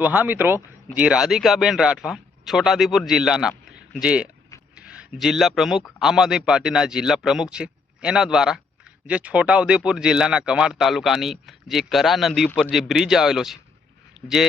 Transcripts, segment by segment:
તો હા મિત્રો, જે રાધિકાબેન રાઠવા, છોટાઉદેપુર જિલ્લાના જે જિલ્લા પ્રમુખ, આમ આદમી પાર્ટીના જિલ્લા પ્રમુખ છે, એના દ્વારા જે છોટાઉદેપુર જિલ્લાના કમાડ તાલુકાની જે કરા નદી ઉપર જે બ્રિજ આવેલો છે, જે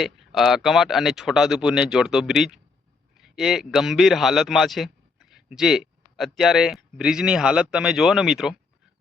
કમાટ અને છોટાઉદેપુરને જોડતો બ્રિજ, એ ગંભીર હાલતમાં છે. જે અત્યારે બ્રિજની હાલત તમે જુઓ ને મિત્રો,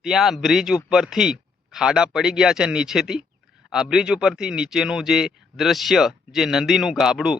ત્યાં બ્રિજ ઉપરથી ખાડા પડી ગયા છે નીચેથી આ બ્રિજ ઉપરથી નીચેનું જે દૃશ્ય જે નદીનું ગાબડું,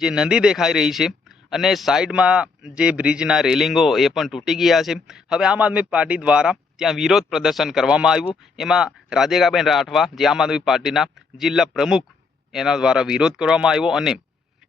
જે નદી દેખાઈ રહી છે અને સાઈડમાં જે બ્રિજના રેલિંગો એ પણ તૂટી ગયા છે. હવે આમ આદમી પાર્ટી દ્વારા ત્યાં વિરોધ પ્રદર્શન કરવામાં આવ્યું. એમાં રાધિકાબેન રાઠવા, જે આમ આદમી પાર્ટીના જિલ્લા પ્રમુખ, એના દ્વારા વિરોધ કરવામાં આવ્યો અને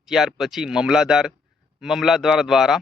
ત્યાર પછી મામલાદાર મામલાદાર દ્વારા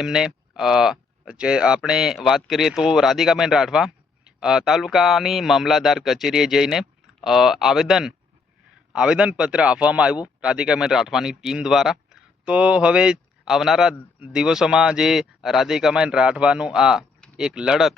એમને જે આપણે વાત કરીએ તો રાધિકાબેન રાઠવા તાલુકાની મામલાદાર કચેરીએ જઈને આવેદન, આવેદનપત્ર આપવામાં આવ્યું રાધિકાબેન રાઠવાની ટીમ દ્વારા. તો હવે આવનારા દિવસોમાં જે રાધિકાબેન રાઠવાનું આ એક લડત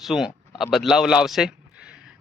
શું આ બદલાવ લાવશે?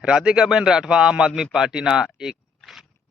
રાધિકાબેન રાઠવા આમ આદમી પાર્ટીના એક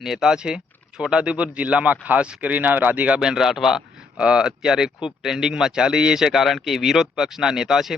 નેતા છે. છોટાઉદેપુર જિલ્લામાં ખાસ કરીને રાધિકાબેન રાઠવા અત્યારે ખૂબ ટ્રેન્ડિંગમાં ચાલી રહી છે કારણ કે વિરોધ પક્ષના નેતા છે.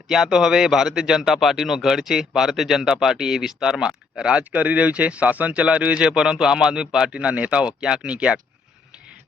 ત્યાં તો હવે ભારતીય જનતા પાર્ટીનો ગઢ છે. ભારતીય જનતા પાર્ટી એ વિસ્તારમાં રાજ કરી રહ્યું છે, શાસન ચલાવી રહ્યું છે, પરંતુ આમ આદમી પાર્ટીના નેતાઓ ક્યાંક ને ક્યાંક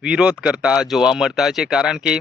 વિરોધ કરતા જોવા મળતા છે, કારણ કે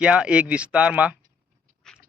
ક્યાં એક વિસ્તારમાં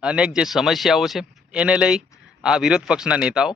અનેક જે સમસ્યાઓ છે, એને લઈ આ વિરોધ પક્ષના નેતાઓ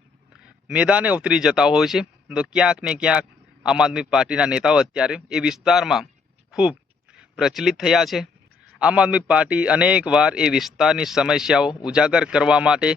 મેદાને ઉતરી જતા હોય છે. તો ક્યાંક ને ક્યાંક આમ આદમી પાર્ટીના નેતાઓ અત્યારે એ વિસ્તારમાં ખૂબ પ્રચલિત થયા છે. આમ આદમી પાર્ટી અનેકવાર એ વિસ્તારની સમસ્યાઓ ઉજાગર કરવા માટે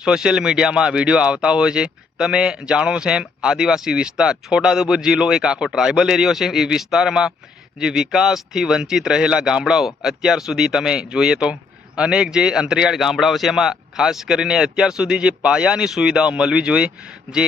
સોશિયલ મીડિયામાં વીડિયો આવતા હોય છે. તમે જાણો છો એમ, આદિવાસી વિસ્તાર છોટાઉદેપુર જિલ્લો એક આખો ટ્રાઇબલ એરિયો છે. એ વિસ્તારમાં જે વિકાસથી વંચિત રહેલા ગામડાઓ અત્યાર સુધી તમે જોઈએ તો અનેક જે અંતરિયાળ ગામડાઓ છે, એમાં ખાસ કરીને અત્યાર સુધી જે પાયાની સુવિધાઓ મળવી જોઈએ, જે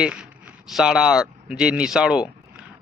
શાળા, જે નિશાળો,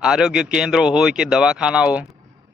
આરોગ્ય કેન્દ્રો હોય કે દવાખાનાઓ,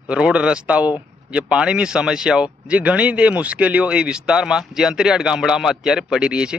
રોડ રસ્તાઓ જે પાણીની સમસ્યાઓ, જે ઘણી તે મુશ્કેલીઓ એ વિસ્તારમાં, જે અંતરિયાળ ગામડામાં અત્યારે પડી રહી છે.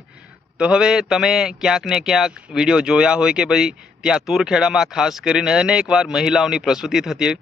તો હવે તમે ક્યાંક ને ક્યાંક વીડિયો જોયા હોય કે ભાઈ, ત્યાં તુરખેડામાં ખાસ કરીને અનેકવાર મહિલાઓની પ્રસૂતિ થતી હોય.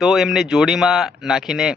તો એમને જોડીમાં નાખીને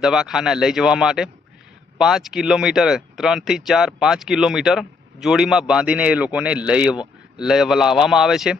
દવાખાના લઈ જવા માટે પાંચ કિલોમીટર ત્રણથી ચાર પાંચ કિલોમીટર જોડીમાં બાંધીને એ લોકોને લઈ લઈ લાવવામાં આવે છે.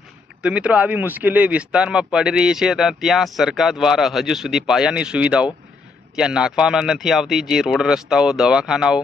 તો મિત્રો આવી મુશ્કેલી વિસ્તારમાં પડી રહી છે ત્યાં સરકાર દ્વારા હજુ સુધી પાયાની સુવિધાઓ ત્યાં નાખવામાં નથી આવતી, જે રોડ રસ્તાઓ, દવાખાનાઓ.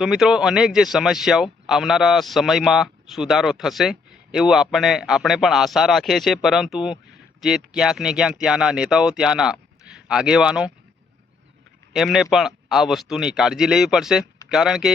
તો મિત્રો અનેક જે સમસ્યાઓ આવનારા સમયમાં સુધારો થશે એવું આપણે આપણે પણ આશા રાખીએ છીએ, પરંતુ જે ક્યાંક ને ક્યાંક ત્યાંના નેતાઓ, ત્યાંના આગેવાનો એમને પણ આ વસ્તુની કાળજી લેવી પડશે. કારણ કે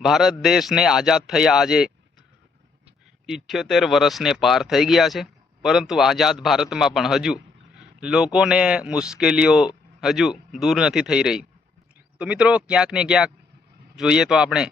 ભારત દેશને આઝાદ થયા આજે ઇઠ્યોતેર વર્ષને પાર થઈ ગયા છે. પરંતુ આઝાદ ભારતમાં પણ હજુ લોકોને મુશ્કેલીઓ હજુ દૂર નથી થઈ રહી. તો મિત્રો, ક્યાંક ને ક્યાંક જોઈએ તો આપણે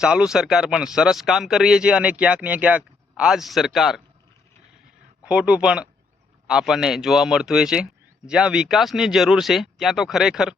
ચાલુ સરકાર પણ સરસ કામ કરી રહી છે અને ક્યાંક ને ક્યાંક આ જ સરકાર ખોટું પણ આપણને જોવા મળતું હોય છે. જ્યાં વિકાસની જરૂર છે, ત્યાં તો ખરેખર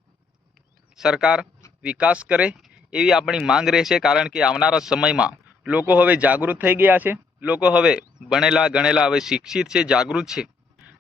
સરકાર વિકાસ કરે એવી આપણી માંગ રહેશે, કારણ કે આવનારા સમયમાં લોકો હવે જાગૃત થઈ ગયા છે. લોકો હવે ભણેલા ગણેલા, હવે શિક્ષિત છે, જાગૃત છે.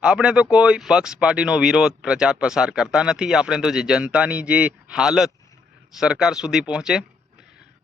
આપણે તો કોઈ પક્ષ પાર્ટીનો વિરોધ, પ્રચાર પ્રસાર કરતા નથી. આપણે તો જે જનતાની જે હાલત સરકાર સુધી પહોંચે,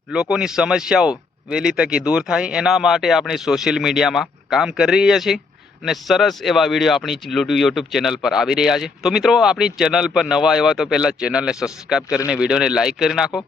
લોકોની સમસ્યાઓ વહેલી તકે દૂર થાય. એના માટે આપણે સોશિયલ મીડિયામાં કામ કરી રહ્યા છીએ અને સરસ એવા વીડિયો આપણી યુટ્યુબ ચેનલ પર આવી રહ્યા છે. તો મિત્રો, આપણી ચેનલ પર નવા એવા તો પહેલાં ચેનલને સબસ્ક્રાઈબ કરીને વિડીયોને લાઇક કરી નાખો.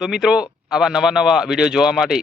તો મિત્રો, આવા નવા નવા વીડિયો જોવા માટે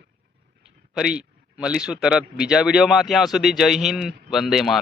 ફરી મળીશું તરત બીજા વિડીયોમાં. ત્યાં સુધી જય હિન્દ વંદે માત